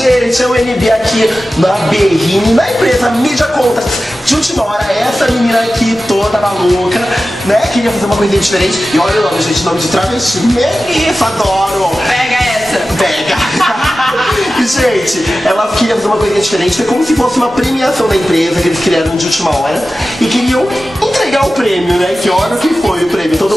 gente, é o NB aqui na Berrine, na empresa Mídia Contas. De última hora, essa menina aqui toda maluca, né? Queria fazer uma coisinha diferente. E olha o nome, gente, nome de travesti. Melissa, adoro! Pega essa. Pega! Gente, ela queria fazer uma coisinha diferente, foi como se fosse uma premiação da empresa que eles criaram de última hora e queriam entregar o prêmio, né? Que hora que foi o prêmio, todo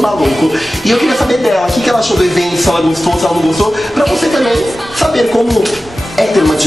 maluco. E eu queria saber dela, o que que ela achou do evento, se ela gostou, se ela não gostou, pra você também saber como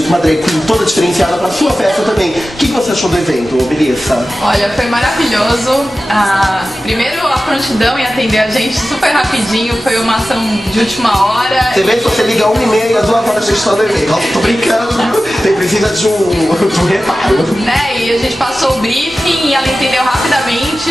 ter uma, drag queen toda diferenciada pra sua festa também. O que você achou do evento, Melissa? Olha, foi maravilhoso. Ah, primeiro, a prontidão em atender a gente super rapidinho. Foi uma ação de última hora. Você vê que você liga uma e meia, duas horas de está no evento. Nossa, tô brincando? Tem precisa de um, de um reparo. Né? E a gente passou o briefing e ela entendeu rapidamente,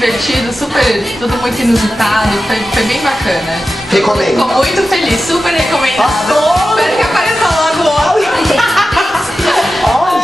divertido, super, tudo muito inusitado, foi, foi bem bacana. Recomendo. Ficou muito feliz, super recomendado. Adoro! Espero que apareça logo outro.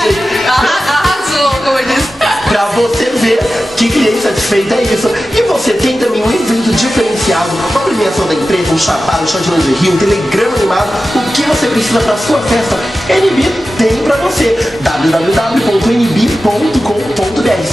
Gente, Arra- Arrasou, como eu disse. pra você ver que cliente satisfeito é isso. E você tem também um evento diferenciado, uma premiação da empresa, um chapado, um chá de lingerie, um telegrama animado. O que você precisa pra sua festa? NB tem pra você. www.nb.com.br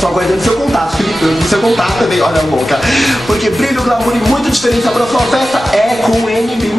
Só aguardando seu contato, Felipe, seu contato também, olha a louca. Porque brilho, glamour e muito diferença pra sua festa é com o NB.